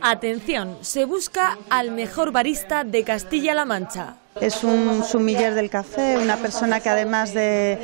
Atención, se busca al mejor barista de Castilla-La Mancha. Es un sumiller del café, una persona que además de,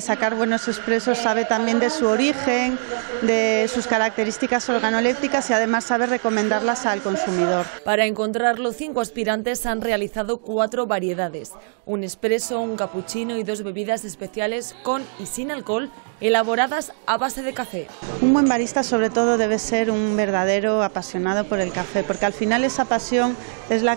sacar buenos expresos sabe también de su origen, de sus características organolépticas y además sabe recomendarlas al consumidor. Para encontrarlo, cinco aspirantes han realizado cuatro variedades, un expreso, un cappuccino y dos bebidas especiales con y sin alcohol elaboradas a base de café. Un buen barista sobre todo debe ser un verdadero apasionado por el café, porque al final esa pasión es la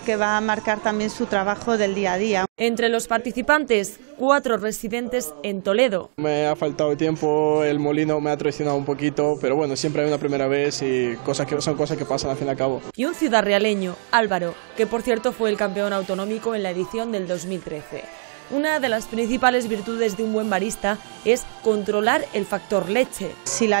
que va a marcar también su trabajo del día a día. Entre los participantes, cuatro residentes en Toledo. Me ha faltado tiempo, el molino me ha traicionado un poquito, pero bueno, siempre hay una primera vez y cosas que, son cosas que pasan al fin y al cabo. Y un ciudad realeño, Álvaro, que por cierto fue el campeón autonómico en la edición del 2013. Una de las principales virtudes de un buen barista es controlar el factor leche. Si la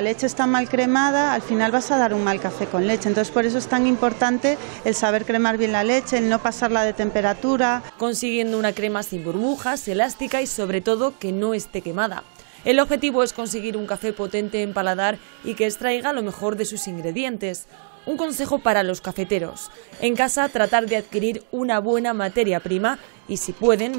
leche está mal cremada, al final vas a dar un mal café con leche. Entonces por eso es tan importante el saber cremar bien la leche, el no pasarla de temperatura. Consiguiendo una crema sin burbujas, elástica y sobre todo que no esté quemada. El objetivo es conseguir un café potente en paladar y que extraiga lo mejor de sus ingredientes. Un consejo para los cafeteros. En casa tratar de adquirir una buena materia prima y si pueden,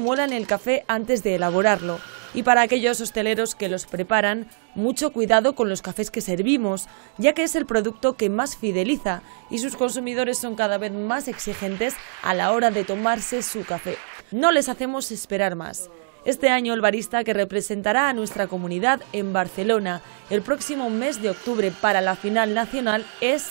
muelan el café antes de elaborarlo. Y para aquellos hosteleros que los preparan, mucho cuidado con los cafés que servimos, ya que es el producto que más fideliza y sus consumidores son cada vez más exigentes a la hora de tomarse su café. No les hacemos esperar más. Este año el barista que representará a nuestra comunidad en Barcelona el próximo mes de octubre para la final nacional es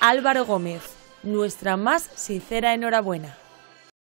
Álvaro Gómez. Nuestra más sincera enhorabuena.